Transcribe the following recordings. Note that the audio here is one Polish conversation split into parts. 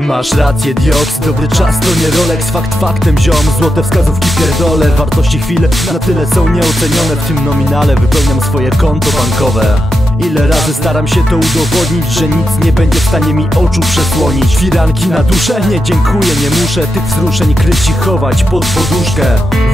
Masz rację, dioks, dobry czas to nie Rolex. Fakt faktem, ziom, złote wskazówki pierdolę Wartości chwil na tyle są nieocenione. W tym nominale wypełniam swoje konto bankowe. Ile razy staram się to udowodnić, że nic nie będzie w stanie mi oczu przesłonić. Firanki na duszę? Nie dziękuję, nie muszę tych wzruszeń kryć i chować pod poduszkę.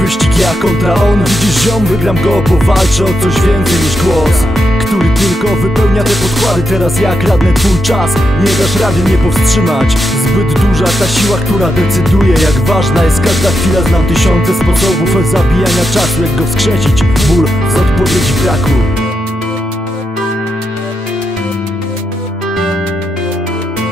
Wyścig ja kontra on, widzisz ziom, wygram go, powalczę o coś więcej niż głos który tylko wypełnia te podkłady. Teraz jak radnę twój czas Nie dasz rady mnie powstrzymać. Zbyt duża ta siła, która decyduje Jak ważna jest każda chwila. Znam tysiące sposobów zabijania czasu Jak go wskrzesić. Ból z odpowiedzi braku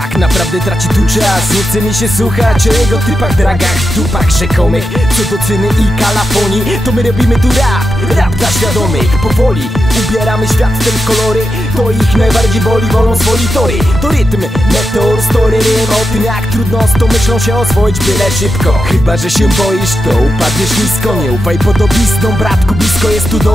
tak naprawdę traci tu czas? Nie chce mi się słuchać o jego typach, dragach, dupach rzekomych Co do cyny i kalafonii, to my robimy tu rap Rap dla świadomych, powoli ubieramy świat w te kolory To ich najbardziej boli, wolą swoi tory. To rytm, meteor, story, rym. O tym jak trudno z tą myślą się oswoić byle szybko. Chyba, że się boisz, to upadniesz nisko. Nie ufaj podobizną, bratku, blisko jest tu do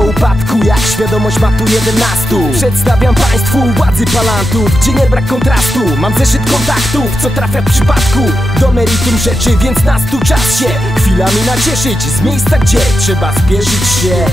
upadku. Jak świadomość ma tu jedenastu. Przedstawiam państwu władzy palantów Gdzie nie brak kontrastu, mam zeszyt kontaktów Co trafia w przypadku. Do meritum rzeczy Więc nas tu czas się chwilami nacieszyć. Z miejsca, gdzie trzeba spieszyć się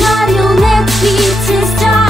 Jak marionetki przez czas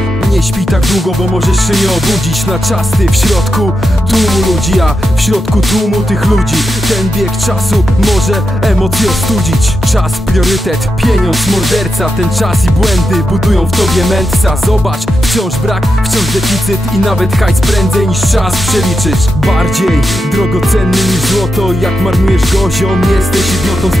Nie śpi tak długo, bo możesz się nie obudzić. Na czas ty w środku tłumu ludzi A w środku tłumu tych ludzi. Ten bieg czasu może emocje ostudzić. Czas, priorytet, pieniądz, morderca. Ten czas i błędy budują w tobie mędrca. Zobacz, wciąż brak, wciąż deficyt I nawet hajs prędzej niż czas przeliczysz Bardziej drogocenny niż złoto. Jak marnujesz go ziom, jesteś idiotą z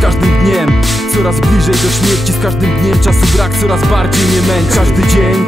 każdym dniem. Coraz bliżej do śmierci, z każdym dniem czasu brak Coraz bardziej mnie męczy Każdy dzień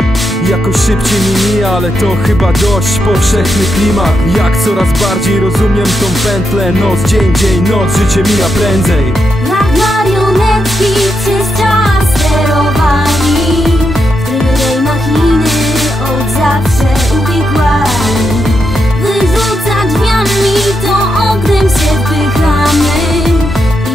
Jakoś szybciej mi mija, ale to chyba dość powszechny klimat. Jak coraz bardziej rozumiem tą pętlę Noc, dzień, dzień, noc, życie mija prędzej. Jak marionetki przez